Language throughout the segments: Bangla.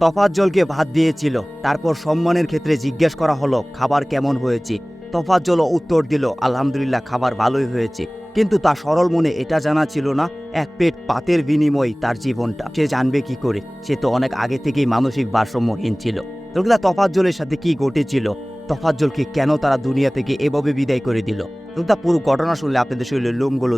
তফাজ্জলকে ভাত দিয়েছিল। তারপর সম্মানের ক্ষেত্রে জিজ্ঞেস করা হলো, খাবার কেমন হয়েছে? তফাজ্জলও উত্তর দিল, আলহামদুলিল্লাহ, খাবার ভালোই হয়েছে। কিন্তু তার সরল মনে এটা জানা ছিল না, এক পেট পাতের বিনিময়ে তার জীবনটা। সে জানবে কি করে? সে তো অনেক আগে থেকেই মানসিক ভারসাম্যহীন ছিল। তোমরা তফাজ্জলের সাথে কি ঘটেছিল? তফাজ্জলকে কেন তারা দুনিয়া থেকে এভাবে বিদায় করে দিল? তোমরা পুরো ঘটনা শুনলে আপনাদের শরীরের লোমগুলো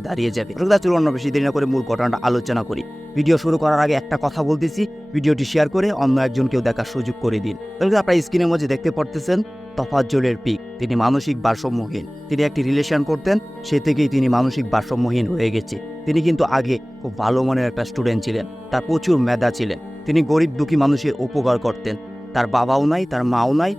দাঁড়িয়ে যাবে। তোমরা চলুন বেশি দেরি না করে মূল ঘটনাটা আলোচনা করি। ভিডিও শুরু করার আগে একটা কথা বলতেছি। ভিডিওটি শেয়ার করে অন্য একজনকেও দেখার সুযোগ করে দিন। আপনারা স্ক্রিনের মধ্যে দেখতে পারতেছেন তফাজ্জলের পিক। তিনি মানসিক ভারসাম্যহীন। তিনি একটি রিলেশন করতেন, সে থেকেই তিনি মানসিক ভারসাম্যহীন হয়ে গেছে। তিনি কিন্তু আগে খুব ভালো মনের একটা স্টুডেন্ট ছিলেন, তার প্রচুর মেধা ছিলেন। তিনি গরিব দুঃখী মানুষের উপকার করতেন। তার বাবাও নাই, তার মাও নাই,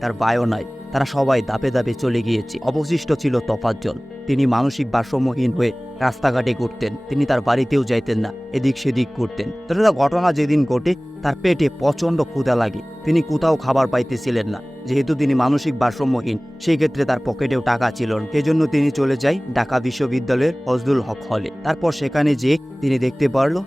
তার ভাইও নাই। তারা সবাই দাপে দাপে চলে গিয়েছে। অবশিষ্ট ছিল তফাজ্জল। তিনি মানসিক ভারসাম্যহীন হয়ে রাস্তাঘাটে ঘুরতেন। তিনি তার বাড়িতেও যাইতেন না, এদিক সেদিক ঘুরতেন। তবে ঘটনা যেদিন ঘটে, তার পেটে প্রচণ্ড ক্ষুধা লাগে। তিনি কোথাও খাবার পাইতেছিলেন না। যেহেতু তিনি মানসিক ভারসাম্যহীন সেই ক্ষেত্রে তার পকেটেও টাকা ছিল না। সেজন্য তিনি চলে যায় ঢাকা বিশ্ববিদ্যালয়ের ফজলুল হক হলে। তারপর সেখানে যে তিনি দেখতে পারল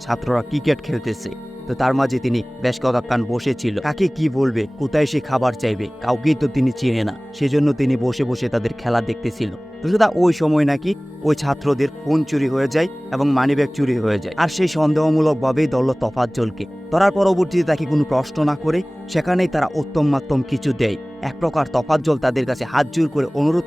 ছাত্ররা ক্রিকেট খেলতেছে। তো তার মাঝে তিনি বেশ কতক্ষণ বসেছিল। কাকে কি বলবে, কোথায় সে খাবার চাইবে, কাউকেই তো তিনি চিনে না। সেজন্য তিনি বসে বসে তাদের খেলা দেখতেছিল। সেটা ওই সময় নাকি ওই ছাত্রদের ফোন চুরি হয়ে যায় এবং মানিব্যাগ চুরি হয়ে যায়। আর সেই সন্দেহমূলকভাবেই ধরল তফাজ্জলকে ধরার পরবর্তীতে তাকে কোনো প্রশ্ন না করে সেখানেই তারা উত্তম মাত্তম কিছু দেয়। এক প্রকার তফাজ্জল তাদের কাছে হাত জোর করে অনুরোধ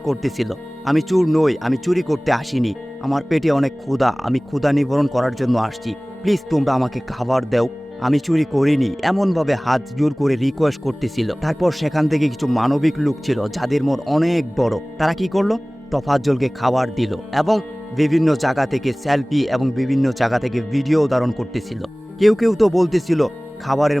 করতেছিল, আমি চুর নই, আমি চুরি করতে আসিনি। আমার পেটে অনেক ক্ষুধা, আমি ক্ষুধা নিবারণ করার জন্য আসছি। প্লিজ তোমরা আমাকে খাবার দাও। আমি চুরি করিনি, এমনভাবে হাত জোর করে রিকোয়েস্ট করতেছিল। তারপর সেখান থেকে কিছু মানবিক লোক ছিল, যাদের মন অনেক বড়। তারা কি করল? তফাজ্জলকে খাবার দিল এবং বিভিন্ন জায়গা থেকে সেলফি এবং বিভিন্ন জায়গা থেকে ভিডিও ধারণ করতেছিল। কেউ কেউ তো বলতেছিল, খাবারের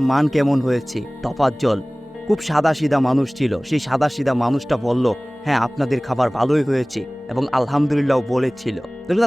মান কেমন হয়েছে? তফাজ্জল খুব সাদাসিধা মানুষ ছিল। সেই সাদাসিধা মানুষটা বলল হ্যাঁ আপনাদের খাবার ভালোই হয়েছে এবং আলহামদুলিল্লাহ বলেছিল।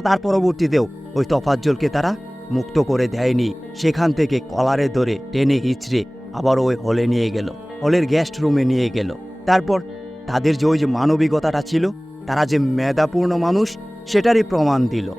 তার পরবর্তীতেও ওই তফাজ্জলকে তারা মুক্ত করে দেয়নি। সেখান থেকে কলারে ধরে টেনে হিচড়ে আবার ওই হলে নিয়ে গেল। হলের গেস্ট রুমে নিয়ে গেল। তারপর তাদের যে ওই যে মানবিকতাটা ছিল, তারা যে মেধাপূর্ণ মানুষ, সেটারই প্রমাণ দিল।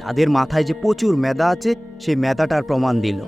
তাদের মাথায় যে প্রচুর মেধা আছে, সেই মেধাটার প্রমাণ দিল।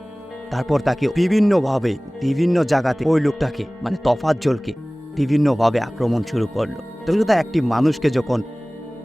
তারপর তাকে বিভিন্নভাবে, বিভিন্ন জায়গাতে ওই লোকটাকে মানে তফাজ্জলকে বিভিন্নভাবে আক্রমণ শুরু করল। তো একটি মানুষকে যখন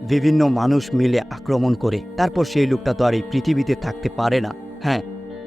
বিভিন্ন মানুষ মিলে আক্রমণ করে, তারপর সেই লোকটা তো আর এই পৃথিবীতে থাকতে পারে না। হ্যাঁ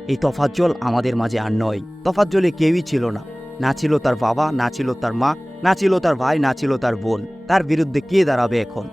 এই তফাজ্জল আমাদের মাঝে আর নয়। তফাজ্জলে কেউই ছিল না। না ছিল তার বাবা, না ছিল তার মা, না ছিল তার ভাই, না ছিল তার বোন। তার বিরুদ্ধে কে দাঁড়াবে এখন?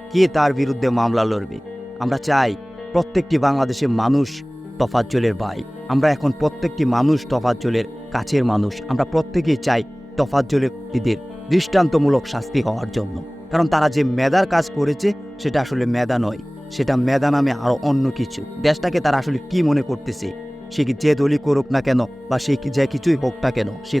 কে তার বিরুদ্ধে মামলা লড়বে? আমরা চাই প্রত্যেকটি বাংলাদেশের মানুষ তফাজ্জলের ভাই। আমরা এখন প্রত্যেকটি মানুষ তফাজ্জলের কাছের মানুষ। আমরা প্রত্যেকেই চাই তফাজ্জলের দৃষ্টান্তমূলক শাস্তি হওয়ার জন্য। কারণ তারা যে মেধার কাজ করেছে, সেটা আসলে মেধা নয়। সেটা মেধা নামে আরও অন্য কিছু। দেশটাকে তারা আসলে কি মনে করতেছে? সে কি যে দলই করুক না কেন বা সে যে কিছুই হোক না কেন, সে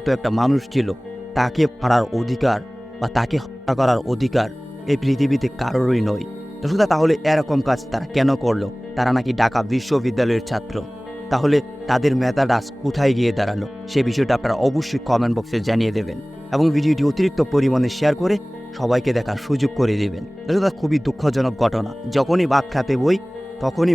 তো একটা মানুষ ছিল। তাকে মারার অধিকার বা তাকে হত্যা করার অধিকার এই পৃথিবীতে কারোরই নয়। সুতরাং তাহলে এরকম কাজ তারা কেন করল? তারা নাকি ঢাকা বিশ্ববিদ্যালয়ের ছাত্র। তাহলে তাদের মেধাটা কোথায় গিয়ে দাঁড়াল? সে বিষয়টা আপনারা অবশ্যই কমেন্ট বক্সে জানিয়ে দেবেন। এবং ভিডিওটি অতিরিক্ত পরিমাণে শেয়ার করে সবাইকে দেখার সুযোগ করে দেবেন। এটা খুবই দুঃখজনক ঘটনা। যখনই ভাত খাতে বই, তখনই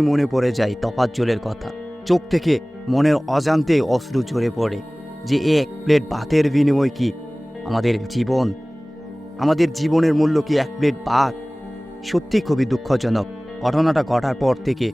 মনে পড়ে যায় তফাজ্জলের কথা। চোখ থেকে মনের অজান্তে অশ্রু ঝরে পড়ে যে এক প্লেট ভাতের বিনিময় কি? আমাদের জীবন, আমাদের জীবনের মূল্য কি এক প্লেট ভাত? সত্যি খুবই দুঃখজনক। ঘটনাটা ঘটার পর থেকে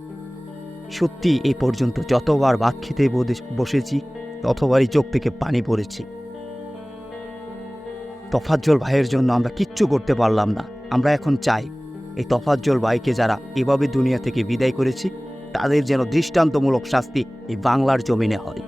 সত্যি এই পর্যন্ত যতবার ভাত খেতে বদে- বসেছি, ততবারই চোখ থেকে পানি পড়েছে। তফাজ্জল ভাইয়ের জন্য আমরা কিচ্ছু করতে পারলাম না। আমরা এখন চাই, এই তফাজ্জল ভাইকে যারা এভাবে দুনিয়া থেকে বিদায় করেছি, তাদের যেন দৃষ্টান্তমূলক শাস্তি এই বাংলার জমিনে হয়।